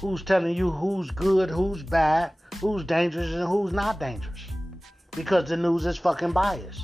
Who's telling you who's good, who's bad, who's dangerous, and who's not dangerous. Because the news is fucking biased.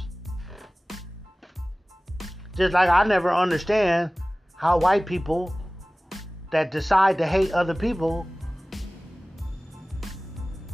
Just like I never understand how white people that decide to hate other people,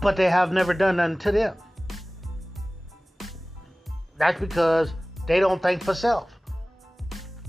but they have never done nothing to them. That's because they don't think for self.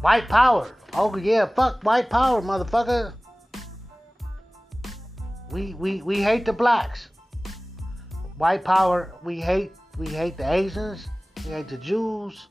White power. Oh yeah, fuck white power, motherfucker. We we we hate the blacks. White power, we hate we hate the Asians, we hate the Jews,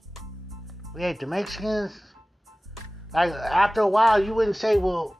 we hate the Mexicans. Like after a while, you wouldn't say, well,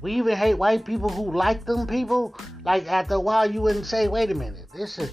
we even hate white people who like them people. Like after a while, you wouldn't say, wait a minute, this is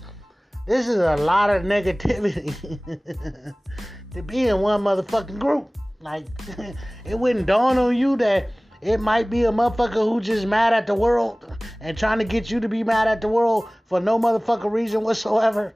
this is a lot of negativity. to be in one motherfucking group. Like, it wouldn't dawn on you that it might be a motherfucker who just mad at the world and trying to get you to be mad at the world for no motherfucking reason whatsoever.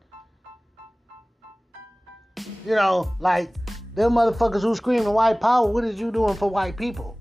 You know, like them motherfuckers who screaming white power, what is you doing for white people?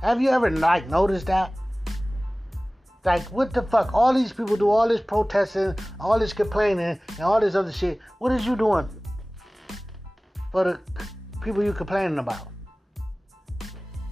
Have you ever like noticed that? Like what the fuck? All these people do all this protesting, all this complaining, and all this other shit. What is you doing for the people you complaining about?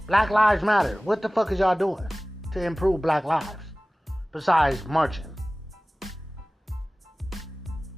Black Lives Matter. What the fuck is y'all doing to improve black lives besides marching?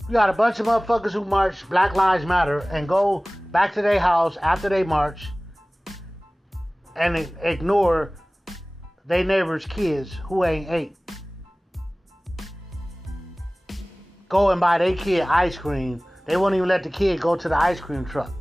You got a bunch of motherfuckers who march Black Lives Matter and go back to their house after they march and ignore their neighbors' kids who ain't eight. Go and buy their kid ice cream. They won't even let the kid go to the ice cream truck.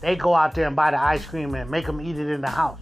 They go out there and buy the ice cream and make them eat it in the house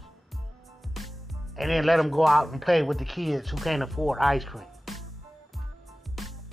and then let them go out and play with the kids who can't afford ice cream.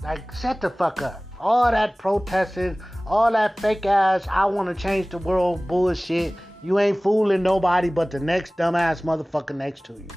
Like, shut the fuck up. All that protesting, all that fake ass, I want to change the world bullshit. You ain't fooling nobody but the next dumbass motherfucker next to you.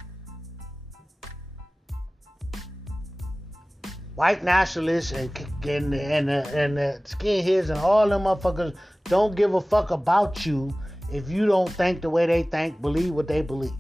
White nationalists and and and, and the skinheads and all them motherfuckers don't give a fuck about you if you don't think the way they think, believe what they believe.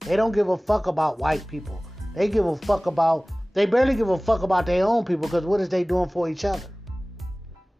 They don't give a fuck about white people. They give a fuck about, they barely give a fuck about their own people because what is they doing for each other?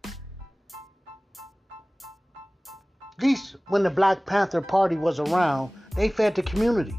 At least when the Black Panther Party was around, they fed the community.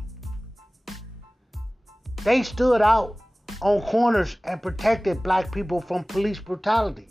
They stood out on corners and protected black people from police brutality.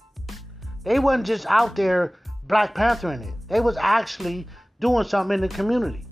They wasn't just out there Black Panther in it. They was actually doing something in the community.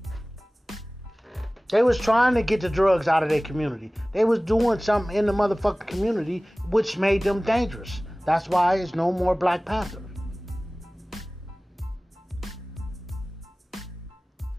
They was trying to get the drugs out of their community. They was doing something in the motherfucking community which made them dangerous. That's why it's no more Black Panther.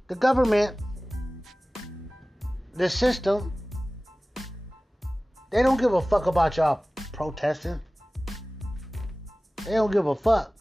The government, the system, they don't give a fuck about y'all protesting. They don't give a fuck.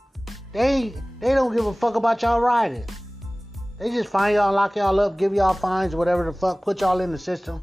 They they don't give a fuck about y'all rioting. They just find y'all, lock y'all up, give y'all fines, whatever the fuck, put y'all in the system.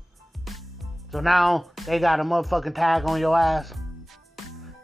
So now they got a motherfucking tag on your ass.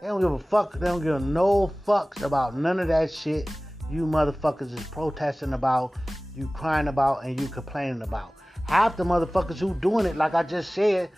They don't give a fuck. They don't give no fucks about none of that shit you motherfuckers is protesting about, you crying about, and you complaining about. Half the motherfuckers who doing it, like I just said,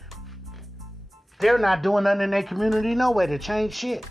they're not doing nothing in their community no way to change shit.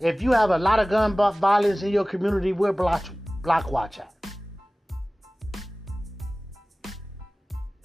If you have a lot of gun violence in your community, where block, block watch at?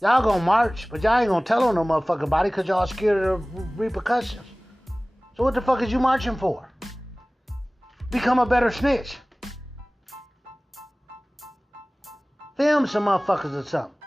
Y'all gonna march, but y'all ain't gonna tell on no motherfucking body because y'all scared of repercussions. So what the fuck is you marching for? Become a better snitch. Film some motherfuckers or something.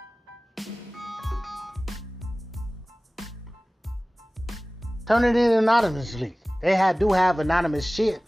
Turn it in anonymously. They do have anonymous shit.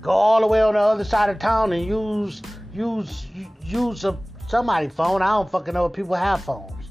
Go all the way on the other side of town and use use use a somebody's phone. I don't fucking know if people have phones.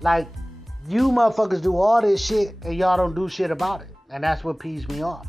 Like you motherfuckers do all this shit and y'all don't do shit about it. And that's what pees me off.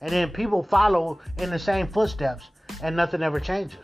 And then people follow in the same footsteps and nothing ever changes.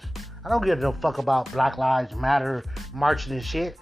I don't give a fuck about Black Lives Matter marching and shit.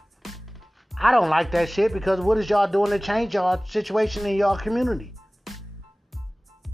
I don't like that shit because what is y'all doing to change y'all situation in y'all community?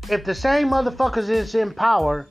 If the same motherfuckers is in power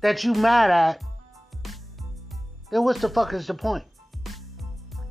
that you mad at, then what's the fuck is the point?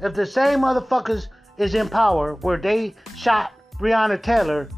If the same motherfuckers is in power where they shot Breonna Taylor,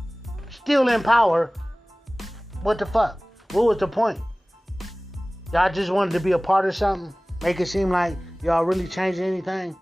still in power, what the fuck? What was the point? Y'all just wanted to be a part of something? Make it seem like y'all really changing anything?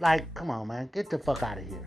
Like, come on, man, get the fuck out of here.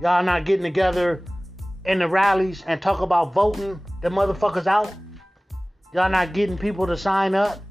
Y'all not getting together in the rallies and talk about voting the motherfuckers out. Y'all not getting people to sign up.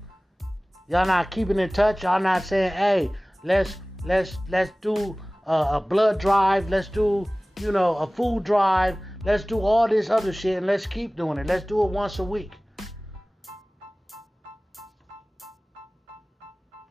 Y'all not keeping in touch. Y'all not saying, hey, let's let's let's do a, a blood drive. Let's do you know a food drive. Let's do all this other shit and let's keep doing it. Let's do it once a week.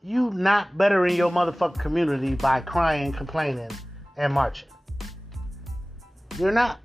You not bettering your motherfucking community by crying, complaining, and marching. You're not.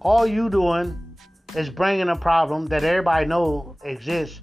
All you doing is bringing a problem that everybody know exists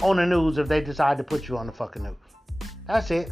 on the news if they decide to put you on the fucking news. That's it.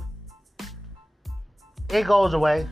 It goes away.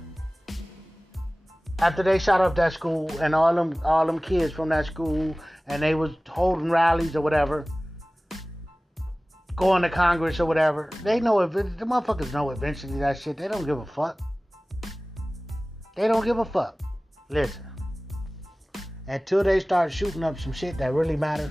After they shot up that school and all them all them kids from that school and they was holding rallies or whatever, going to Congress or whatever, they know if the motherfuckers know eventually that shit. They don't give a fuck. They don't give a fuck. Listen. Until they start shooting up some shit that really matters,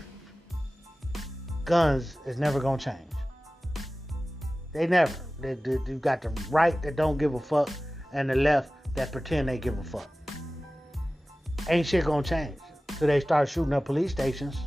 guns is never gonna change. They never. They, they, you got the right that don't give a fuck and the left that pretend they give a fuck. Ain't shit gonna change. So they start shooting up police stations.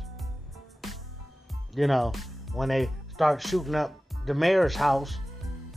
You know, when they start shooting up the mayor's house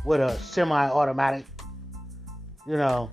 with a semi-automatic. You know,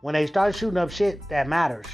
when they start shooting up shit that matters,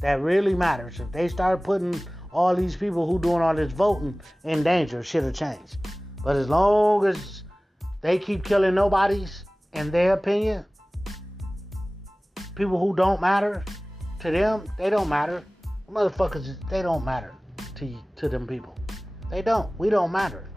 that really matters. If they start putting all these people who doing all this voting in danger, shit'll change. But as long as they keep killing nobodies, in their opinion, people who don't matter to them, they don't matter. Motherfuckers, they don't matter to to them people. They don't. We don't matter.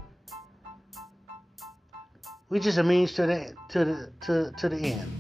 We just a means to the to the to, to the end.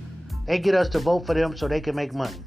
They get us to vote for them so they can make money.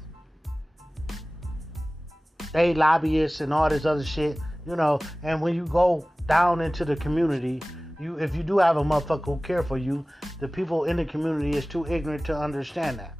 They lobbyists and all this other shit, you know. And when you go down into the community, you if you do have a motherfucker who care for you, the people in the community is too ignorant to understand that.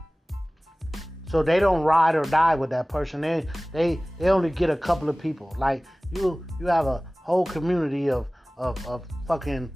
So they don't ride or die with that person. They they they only get a couple of people. Like you you have a whole community of of, of fucking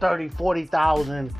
30, 40,000,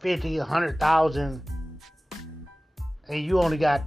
50, 100,000 and you only got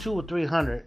two or three hundred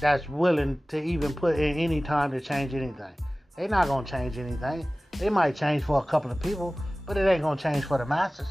that's willing to even put in any time to change anything. They're not gonna change anything. They might change for a couple of people, but it ain't gonna change for the masses.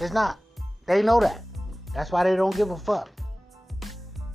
It's not. They know that. That's why they don't give a fuck.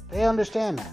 They understand that.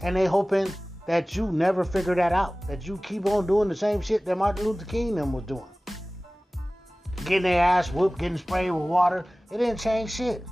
And they hoping that you never figure that out. That you keep on doing the same shit that Martin Luther King them was doing. Getting their ass whooped, getting sprayed with water. It didn't change shit.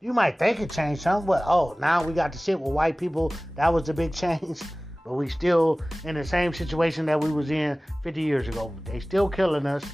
You might think it changed something, but oh, now we got to sit with white people. That was the big change. But we still in the same situation that we was in 50 years ago. They still killing us.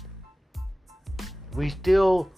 We still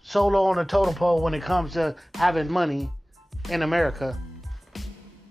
solo on the totem pole when it comes to having money in America.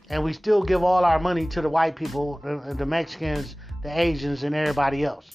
And we still give all our money to the white people, the, the Mexicans, the Asians, and everybody else.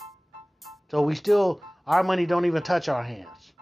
So we still, our money don't even touch our hands.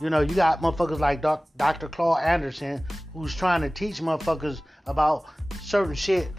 You know, you got motherfuckers like Doc, Dr. Claude Anderson who's trying to teach motherfuckers about certain shit.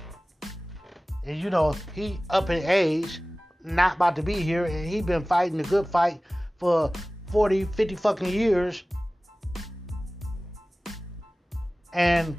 And you know, he up in age, not about to be here, and he been fighting the good fight for 40, 50 fucking years. And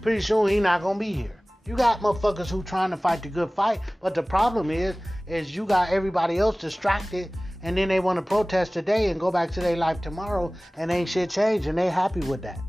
pretty soon he not gonna be here. You got motherfuckers who trying to fight the good fight, but the problem is, is you got everybody else distracted and then they want to protest today and go back to their life tomorrow and ain't shit changed and they happy with that.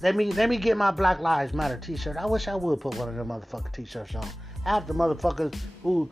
Let me let me get my Black Lives Matter t-shirt. I wish I would put one of them motherfucking t-shirts on. Half the motherfuckers who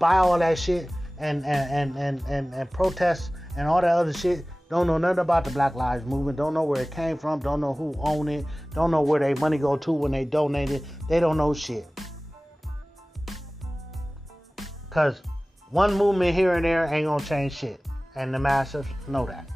buy all that shit and and, and, and, and, and protest and all that other shit don't know nothing about the Black Lives Movement, don't know where it came from, don't know who owned it, don't know where their money go to when they donate it. They don't know shit. Because one movement here and there ain't to change shit. And the masses know that.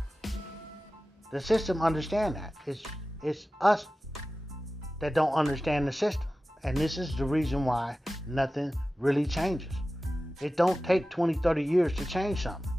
The system understand that. It's, it's us that don't understand the system. And this is the reason why nothing really changes. It don't take 20, 30 years to change something.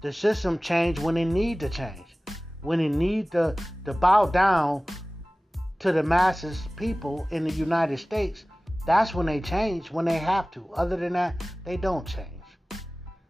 The system change when it need to change. When it need to, to bow down to the masses people in the United States that's when they change, when they have to. Other than that, they don't change.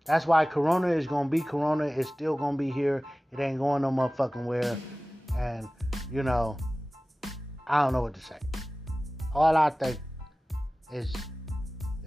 That's why Corona is gonna be Corona. It's still gonna be here. It ain't going no motherfucking where. And you know, I don't know what to say. All I think is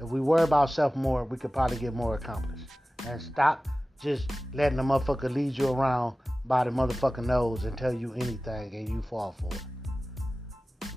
if we worry about self more, we could probably get more accomplished. And stop just letting the motherfucker lead you around by the motherfucking nose and tell you anything and you fall for it.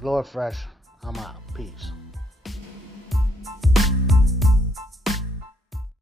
Lord Fresh, I'm out. Peace.